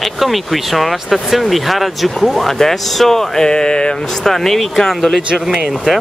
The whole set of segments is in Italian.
Eccomi qui, sono alla stazione di Harajuku adesso, eh, sta nevicando leggermente,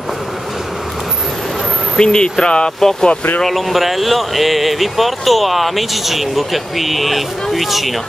quindi tra poco aprirò l'ombrello e vi porto a Meiji Jingu che è qui, qui vicino.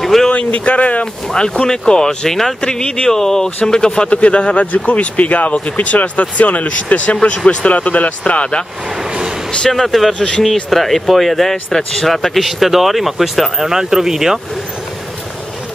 Vi volevo indicare alcune cose, in altri video sempre che ho fatto qui da Harajuku vi spiegavo che qui c'è la stazione, l'uscita è sempre su questo lato della strada. Se andate verso sinistra e poi a destra ci sarà Takeshi Tadori ma questo è un altro video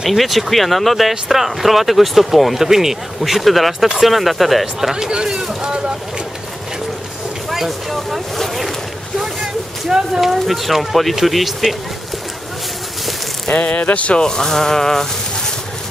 invece qui andando a destra trovate questo ponte quindi uscite dalla stazione e andate a destra. Qui ci sono un po' di turisti. E adesso uh,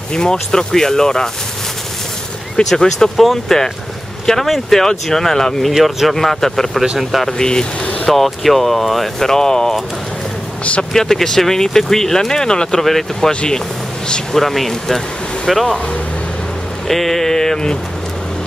vi mostro qui allora. Qui c'è questo ponte. Chiaramente oggi non è la miglior giornata per presentarvi Tokyo eh, però sappiate che se venite qui la neve non la troverete quasi sicuramente. Però ehm,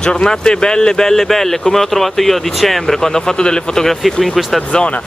giornate belle belle belle come ho trovato io a dicembre quando ho fatto delle fotografie qui in questa zona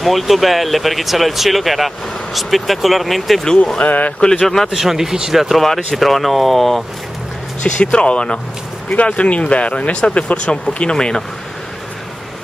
molto belle perché c'era il cielo che era spettacolarmente blu eh, quelle giornate sono difficili da trovare si trovano si si trovano più che altro in inverno in estate forse un pochino meno.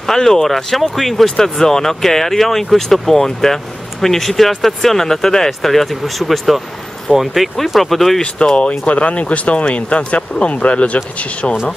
Allora siamo qui in questa zona ok arriviamo in questo ponte. Quindi uscite dalla stazione andate a destra arrivate su questo ponte qui proprio dove vi sto inquadrando in questo momento. Anzi apro l'ombrello già che ci sono.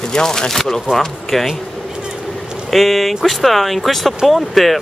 Vediamo eccolo qua ok. E in, questa, in questo ponte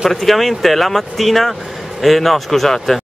praticamente la mattina eh, no scusate